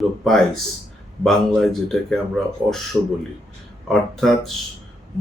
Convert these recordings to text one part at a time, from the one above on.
হলো পাইলস বাংলায় যেটাকে আমরা অশ্ব বলি। অর্থাৎ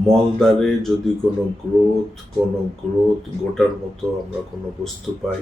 মলদ্বারে যদি কোনো গ্রোথ কোনো গ্রোথ গোটার মতো আমরা কোনো বস্তু পাই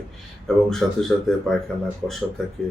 এবং সাথে সাথে পায়খানা কষা থাকে,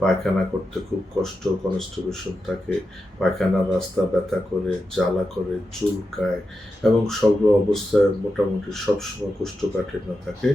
পায়খানা করতে খুব কষ্ট কনস্টিপেশন থাকে, পায়খানার রাস্তা ব্যথা করে, জ্বালা করে, চুলকায় এবং সব অবস্থায় মোটামুটি সবসময় কোষ্ঠকাঠিন্য থাকে,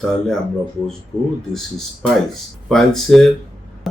তাহলে আমরা বুঝব দিস ইজ পাইলস। পাইলসের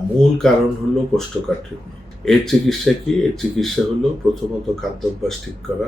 মূল কারণ হলো কোষ্ঠকাঠিন্য। এর চিকিৎসা কি? এর চিকিৎসা হলো প্রথমত খাদ্যাভ্যাস ঠিক করা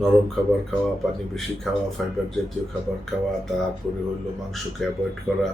নরম খাবার খাওয়া, পানি বেশি খাওয়া ফাইবার জাতীয় খাবার খাওয়া, তারপরে হলো মাংসকে অ্যাভয়েড করা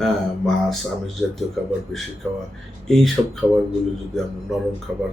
হ্যাঁ মাছ, আমিষ জাতীয় খাবার বেশি খাওয়া এই সব খাবারগুলো যদি আমরা নরম খাবার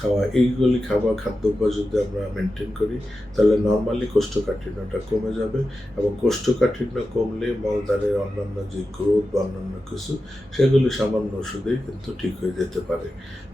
খাওয়া, এইগুলি খাবার, খাদ্যাভ্যাস যদি আমরা মেনটেন করি, তাহলে নর্মালি কোষ্ঠকাঠিন্যটা কমে যাবে এবং কোষ্ঠকাঠিন্য কমলে মলদ্বারের অন্যান্য যে গ্রোথ বা অন্যান্য কিছু, সেগুলি সামান্য ওষুধেই কিন্তু ঠিক হয়ে যেতে পারে।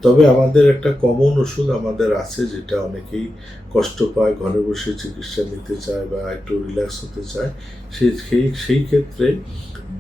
তবে আমাদের একটা কমন ওষুধ আমাদের আছে, যেটা অনেকেই কষ্ট পায়, ঘরে বসে চিকিৎসা নিতে চায় বা একটু রিল্যাক্স হতে চায়, সেই সেই ক্ষেত্রে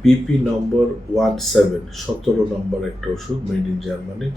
বিপি নম্বর ওয়ান সেভেন সতেরো নম্বর একটা ওষুধ made in Germany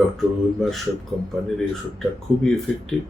doctor Willmar Schwabe কোম্পানির এই ওষুধটা খুবই এফেক্টিভ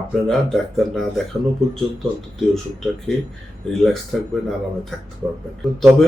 আপনারা ডাক্তার না দেখানো পর্যন্ত অন্তত এই ওষুধটা খেয়ে রিল্যাক্স থাকবেন, আরামে থাকতে পারবেন। তবে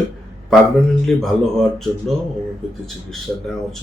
পার্মানেন্টলি ভালো হওয়ার জন্য হোমিওপ্যাথি চিকিৎসা নেওয়া উচিত।